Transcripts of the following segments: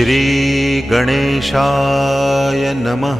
श्रीगणेशाय नमः।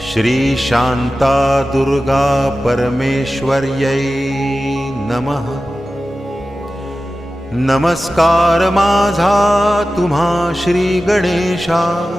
श्रीशान्तादुर्गा परमेश्वर्यै नमः। नमस्कार माझा तुम्हा श्री गणेशा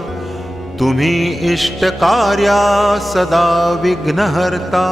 तुम्ही इष्टकार्या सदा विघ्नहर्ता।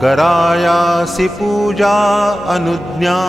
करायासी पूजा अनुज्ञा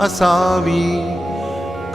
असावी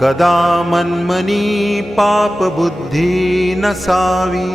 कदा मन्मनी न नसावी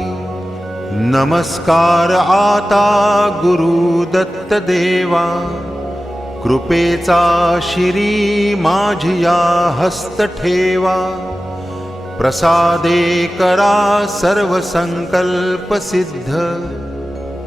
नमस्कार आता गुरु दत्त देवा कृपेचा शिरी माझिया हस्त ठेवा। प्रसादे करा सर्व संकल्प सिद्ध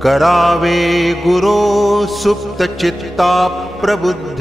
करावे गुरो सुप्त चित्ता प्रबुद्ध।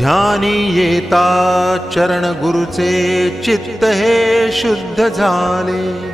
ध्यानी येता चरण गुरुचे चित्त हे शुद्ध झाले.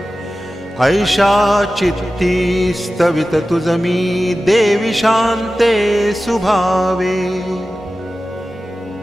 ऐशा चित्ती स्तवित तुजमी देवी शांते सुभावे.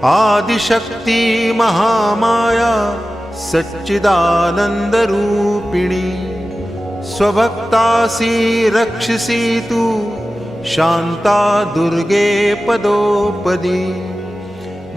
आदिशक्ती महामाया सच्चिदानंद रूपिणी. स्वभक्तासी रक्षसी तू शांता दुर्गे पदोपदी.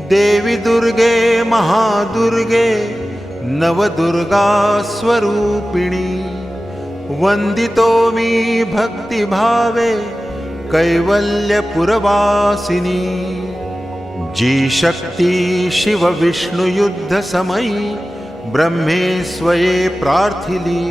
देवी दुर्गे महादुर्गे नवदुर्गा स्वरूपिणी वंदितो मी भक्तिभावे कैवल्यपुरवासिनी। जी शक्ती शिव विष्णु युद्ध समयी ब्रह्मे स्वये प्रार्थिली।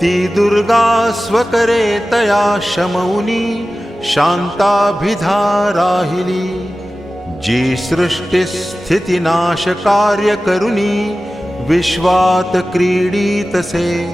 ती दुर्गा स्वकरे तया शमौनी शांताभिधा राहिली। जी सृष्टिस्थितिनाशकार्यकरुणी विश्वात् क्रीडीतसे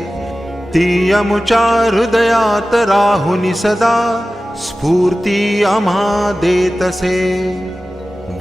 तियमुचार हृदयात् राहुनि सदा स्फूर्ति अमादेतसे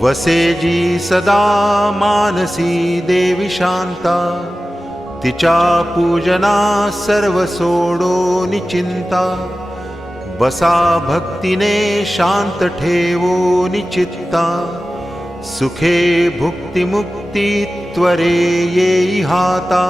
वसेजी सदा मानसी देवि शान्ता। तिचा पूजना सर्वसोडो निचिन्ता। वसा भक्तिने शान्तठेवो निचित्ता। सुखे भुक्तिमुक्ती त्वरे येई हाता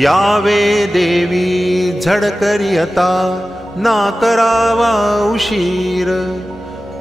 यावे देवी झडकरियता ना करावा उशीर।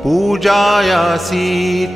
पूजायासी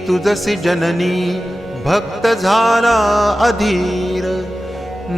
तुझसी जननी भक्त झाला अधीर।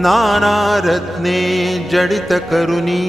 नाना रत्ने जडित करुणी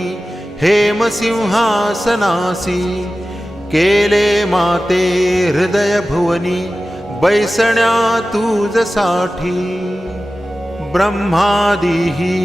हेमसिंहासनासी सिंहासनासी केले माते हृदय भुवनी बैसण्या तुझसाठी ब्रह्मादिही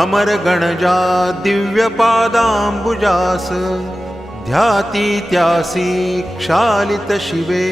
अमर गणजा दिव्य पादांबुजास ध्याती त्यासी क्षालित शिवे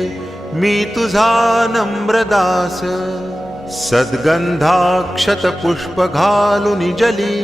मी तुझा नम्रदास सद्गंधाक्षत पुष्प जली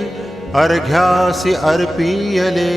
अर्पीयले.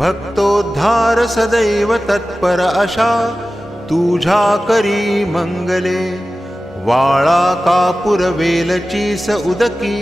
भक्तोद्धार सदैव तत्पर अशा तुझ्या करी मंगले। वाळा कापुरवेलची स उदकी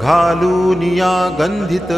घालून या गंधित।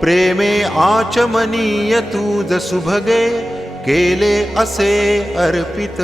प्रेमे आचमनीय तुझ सुभगे केले असे अर्पित।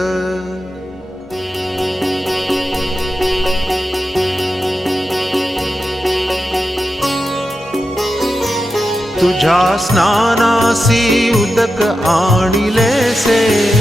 तुझ्या स्नानासी उदक आणिलेसे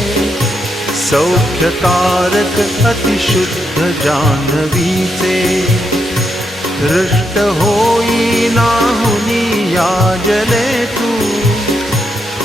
सौख्यकारक अतिशुद्ध जान्हवीचे हृष्ट होई नाहुनी याजले तू.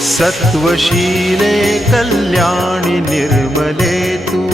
सत्वशीले कल्याणी निर्मले तू.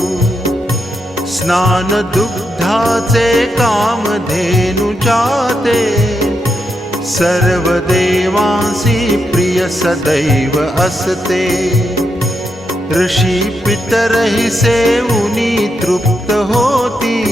स्नान दुग्धाचे काम सर्व देवांसी प्रिय सदैव असते. ऋषी पितरही सेवुनी तृप्त होती.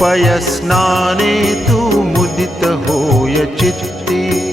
पयस्नाने तू मुदित होय चित्ती.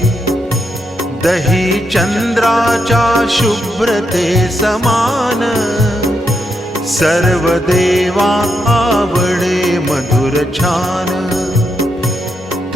दही चंद्राच्या शुभ्रते समान. सर्व देवा आवडे मधुर छान.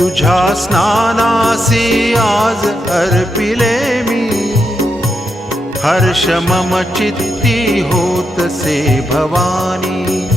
तुझ्या स्नानासी आज अर्पिले मी. हर्ष मम चित्ती होत से भवानी.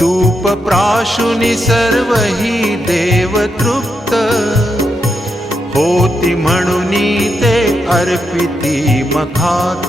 तूप प्राशुनी सर्व ही देव तृप्त. होती म्हणून ते अर्पिती मखात.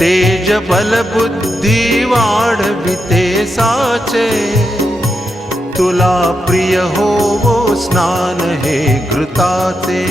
तेज बल बुद्धी वाढविते साचे. तुला प्रिय होवो स्नान हे घृताचे.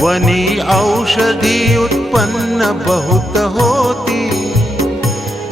वनी औषधी उत्पन्न बहुत होती.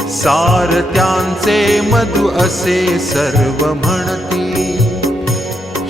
सार त्यांचे मधु असे सर्व म्हणती.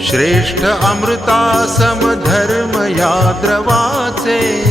श्रेष्ठ अमृता समधर्म या द्रवाचे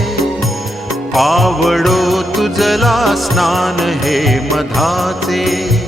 आवडो तुझला स्नान हे मधाचे.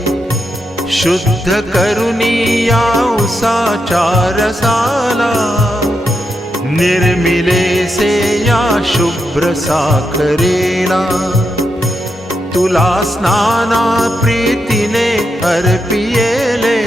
शुद्ध करुणी या उसाच्या रसाला निर्मिले से या शुभ्र साखरेला. तुला स्नाना प्रीतीने अर्पियेले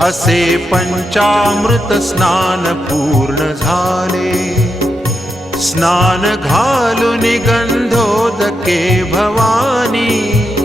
असे पंचामृत स्नान पूर्ण झाले. स्नान घालून गंधोदके भवानी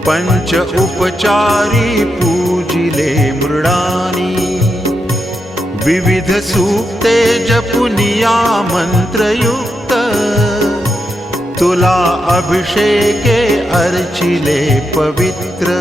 पंच उपचारी पूजिले मृडानी विविध सूक्ते जपुनिया मंत्रयुक्त। तुला अभिषेके अर्चिले पवित्र।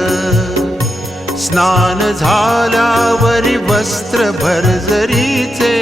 स्नान झाल्यावरी वस्त्र भरजरीचे।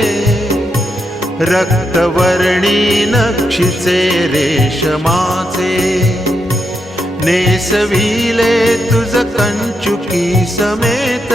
रक्तवर्णी नक्षीचे रेशमाचे। नेसविले तुझ कंचुकी समेत.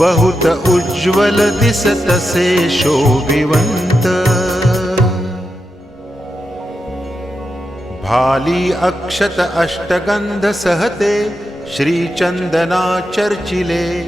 बहुत उज्ज्वल दिसतसे शोभिवंत. भाली अक्षत अष्टगंध सहते श्रीचंदना चर्चिले.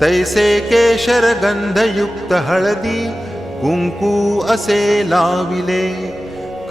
तैसे केशर गंधयुक्त हळदी कुंकू असे लाविले.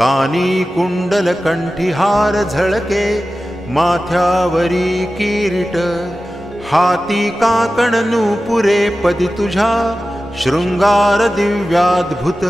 कानी कुंडल कंठीहार झळके माथ्यावरी किरीट हाती काकण नूपुरे पदी तुझ्या शृंगार दिव्याद्भुत.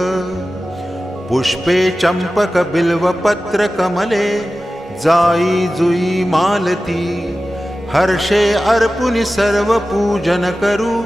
पुष्पे चंपक बिल्वपत्र कमले जाई जुई मालती. हर्षे अर्पुनि सर्व पूजन करू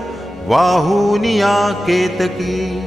वाहुनिया केतकी.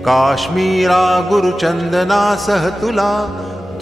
काश्मीरा गुरुचंदनासह तुला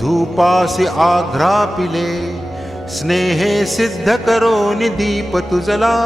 धूपासी आघ्रापिले स्नेहे सिद्ध करो निदीप तुझला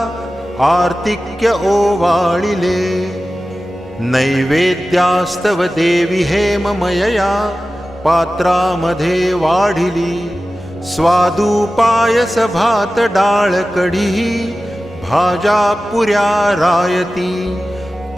आर्तिक्य ओवाळिले. नैवेद्यास्तव देवी हेममयया पात्रामध्ये वाढिली. स्वादुपायस भात डाळ कढी भाजा पुऱ्या रायती.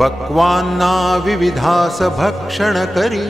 पक्वांना विविधास भक्षण करी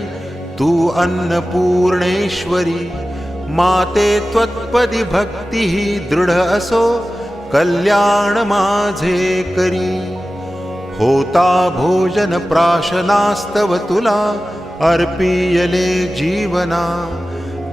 तू अन्नपूर्णेश्वरी माते त्वत्पदी भक्ती दृढ असो कल्याण माझे करी। होता भोजन प्राशनास्तव तुला अर्पियले जीवना।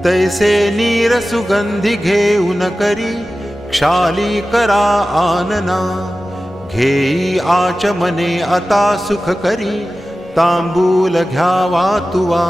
तैसे नीर सुगंधी घेऊन करी क्षाली करा आनना घेई आचमने आता सुख करी तांबूल घ्यावा तुवा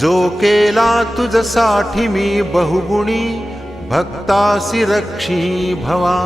जो केला तुझसाठी मी बहुगुणी भक्तासी रक्षी भवा.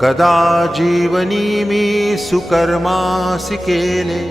कदा जीवनी मी सुकर्मासी केले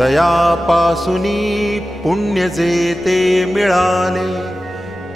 तयापासुनी पुण्य जे ते मिळाले.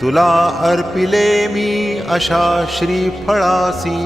तुला अर्पिले मी अशा श्रीफळासी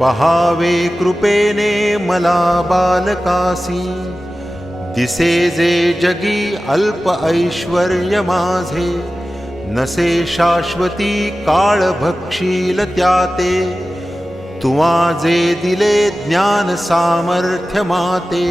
पहावे कृपेने मला बालकासी. दिसे जे जगी अल्प ऐश्वर्य माझे नसे शाश्वती काळ भक्षील त्याते. तुवा जे दिले ज्ञान सामर्थ्य माते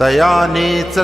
तयानेच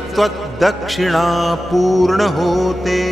दक्षिणा पूर्ण होते.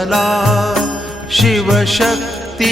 पाहू चला शिवशक्तीची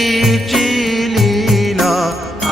लीला.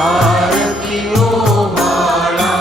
आरती बाळा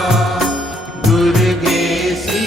दुर्गेसी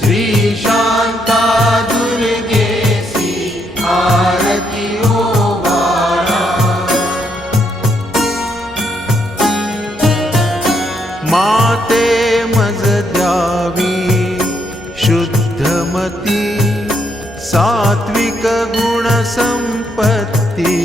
श्री शांता दुर्गेसी आरती बाळा माते मज द्यावी शुद्धमती संपत्ती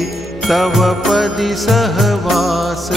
तव पदी सहवास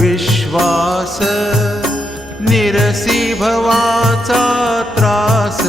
विश्वास निरसी भवाचा त्रास।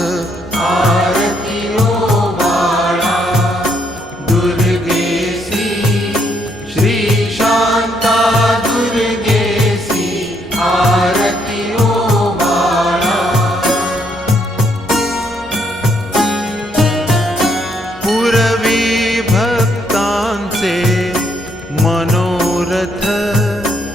आरती ओ बाळा दुर्गेसी श्री शांता दुर्गेसी आरती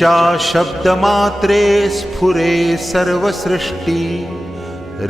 जिच्या शब्द मात्रे स्फुरे सर्व सृष्टी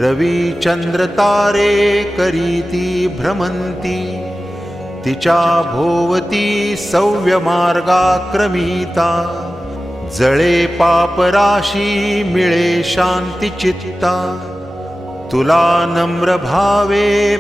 रवी चंद्र तारे करीती भ्रमंती तिच्या भोवती सव्यमार्गाक्रमीता। जळे पापराशी मिळे शांती चित्ता तुला नम्र भावे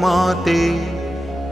माते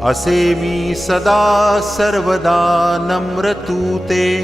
असे मी सदा सर्वदा नम्र तू ते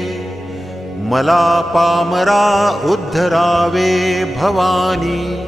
मला पामरा उद्धरावे भवानी.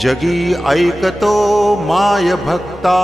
जगी ऐकतो माय भक्ताभिमानी.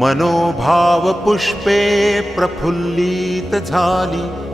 मनोभाव पुष्पे प्रफुल्लित झाली.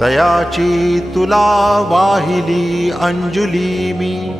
तयाची तुला वाहिली अंजुली मी.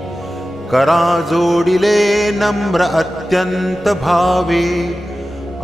करा जोडिले नम्र अत्यंत भावे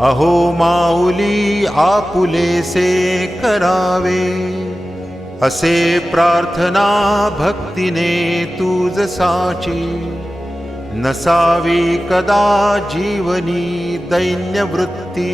अहो माऊली आपुलेसे करावे. असे प्रार्थना भक्तीने तुझ साची नसावी कदा जीवनी दैन्यवृत्ती.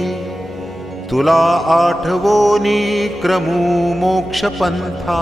तुला आठवोनी क्रमू मोक्षपंथा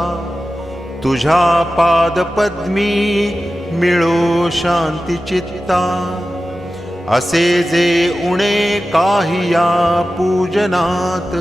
तुझ्या पादपद्मी मिळो शांती चित्ता. असे जे उणे काही या पूजनात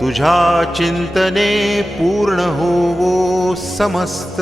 तुझ्या चिंतने पूर्ण होवो समस्त.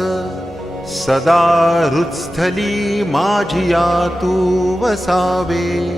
सदा हृत्स्थली माझिया तू वसावे.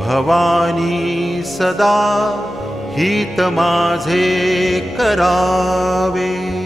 भवानी सदा हित माझे करावे.